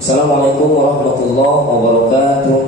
Assalamualaikum warahmatullahi wabarakatuh.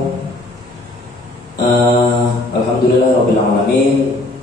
Uh, Alhamdulillah Rabbil Alamin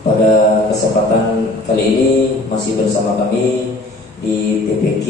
Pada kesempatan kali ini Masih bersama kami Di TPQ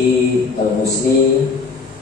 Al-Musni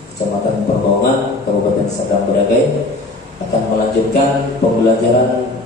Kecamatan Perbongan Kabupaten Sadang Bedagai Akan melanjutkan pembelajaran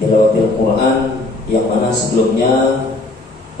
Tilawatil Quran Yang mana sebelumnya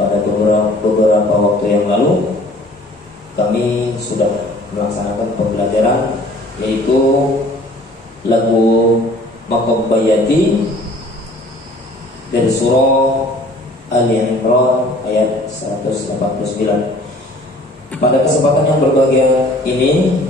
Pada beberapa, beberapa waktu yang lalu Kami sudah melaksanakan pembelajaran yaitu lagu Makom Bayati dari surah Ali Imran ayat 189. Pada kesempatan yang berbahagia ini,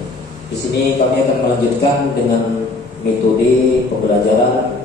di sini kami akan melanjutkan dengan metode pembelajaran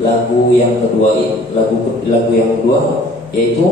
lagu yang kedua lagu lagu yang kedua yaitu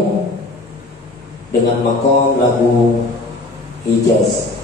dengan makom lagu Hijaz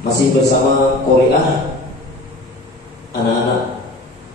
masih bersama Korea anak-anak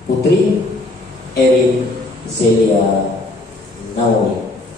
putri Erin Zelia Naomi.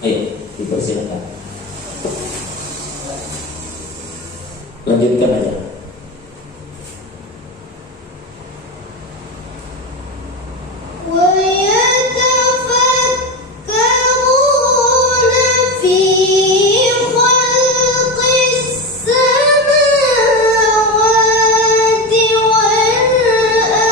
Ayo dipersilakan. Lanjutkan aja.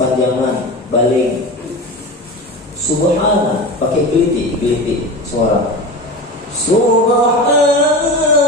kepanjangan baling. Subhana pakai gelitik gelitik suara. Subhana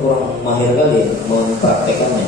kurang mahir kali ya mempraktekannya.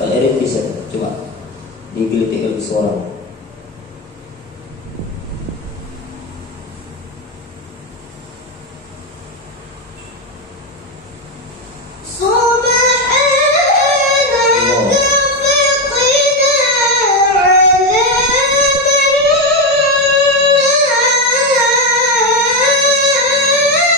Kalian bisa coba digelitik lebih seorang.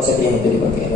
konsep yang itu dipakai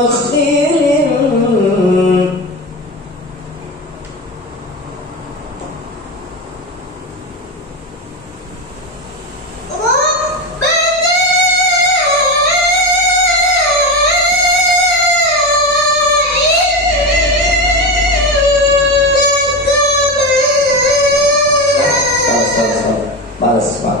us, Father.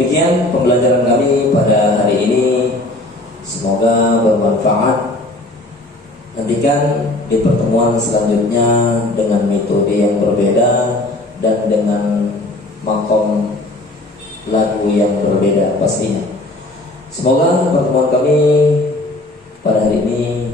Demikian pembelajaran kami pada hari ini. Semoga bermanfaat. Nantikan di pertemuan selanjutnya dengan metode yang berbeda dan dengan makom lagu yang berbeda pastinya. Semoga pertemuan kami pada hari ini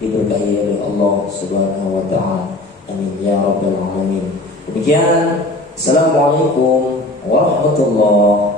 diberkahi oleh Allah Subhanahu wa taala. Amin ya rabbal alamin. Demikian. Assalamualaikum warahmatullahi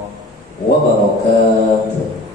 wabarakatuh.